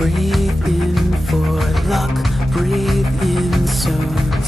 Breathe in for luck, breathe in so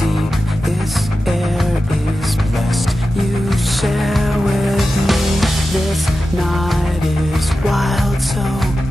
deep. This air is blessed. You share with me. This night is wild, so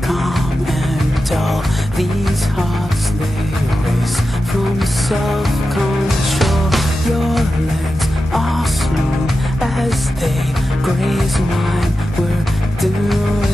calm and dull. These hearts they race from self-control. Your legs are smooth as they graze mine. We're doing,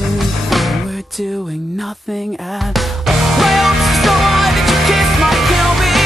doing nothing at all. My hopes so high that your kiss might kill me.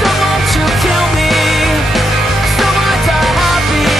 So won't you kill me? So I happy.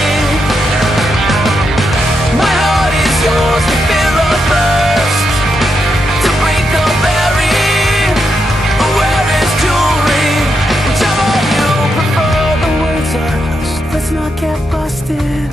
My heart is yours to fill a burst, to break a berry. Where is jewelry? Whichever you prefer. The words are hushed. Let's not get busted.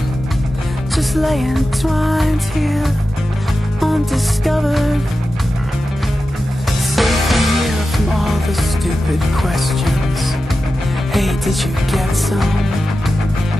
Just lay entwined here, undiscovered. Safe here from all the stupid questions. Hey, did you get some?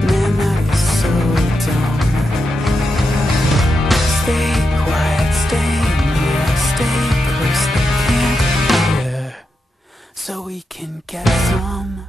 Man, that is so dumb. Stay quiet, stay near, stay close, they can't hear. So we can get some.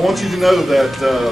I want you to know that uh,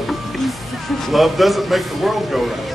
love doesn't make the world go round.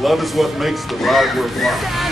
Love is what makes the ride worthwhile.